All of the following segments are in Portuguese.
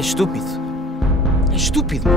estúpido. É estúpido.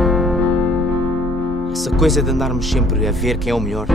Essa coisa de andarmos sempre a ver quem é o melhor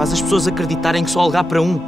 faz as pessoas acreditarem que só há lugar para um.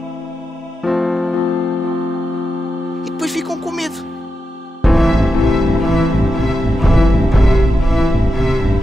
E depois ficam com medo.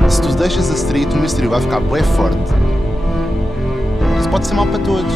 Se tu deixas a street, o mistério vai ficar bem forte. Isso pode ser mal para todos.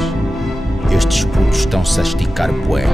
Estes putos estão-se a esticar bué.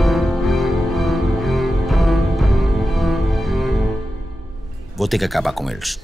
Vou ter que acabar com eles.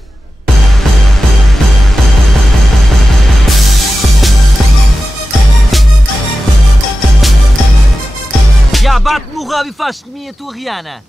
Já bate no rabo e faz de mim a tua Rihanna.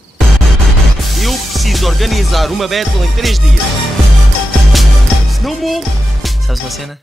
Eu preciso organizar uma battle em três dias. Senão morro. Sabes uma cena?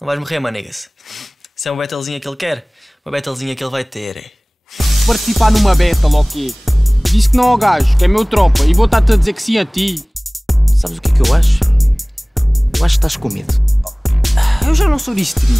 Não vais morrer, manegas. Se é uma battlezinha que ele quer, uma battlezinha que ele vai ter. Participar numa battle, ok? Diz que não ao gajo, que é meu tropa, e vou estar-te a dizer que sim a ti. Sabes o que é que eu acho? Eu acho que estás com medo. Eu já não sou distrito.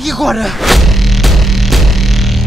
E agora?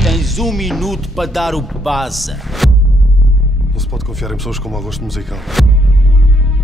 Tens um minuto para dar o baza. Não se pode confiar em pessoas com mau gosto musical.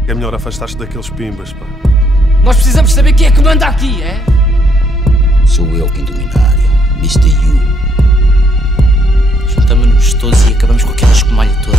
É melhor afastar-te daqueles pimbas, pá. Nós precisamos saber quem é que manda aqui, é? Sou eu quem domina a área. Mr. You. Juntamos-nos todos e acabamos com aquela escumalha toda.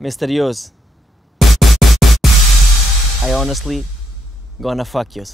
Misterioso. I honestly gonna fuck you.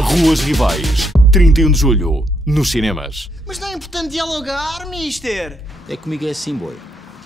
Ruas Rivais, 31 de julho, nos cinemas. Mas não é importante dialogar, mister. É comigo é assim, boy.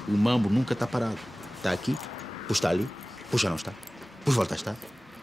O mambo nunca está parado. Está aqui, depois está ali, depois já não está. Depois volta a estar,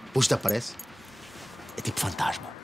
depois desaparece. É tipo fantasma.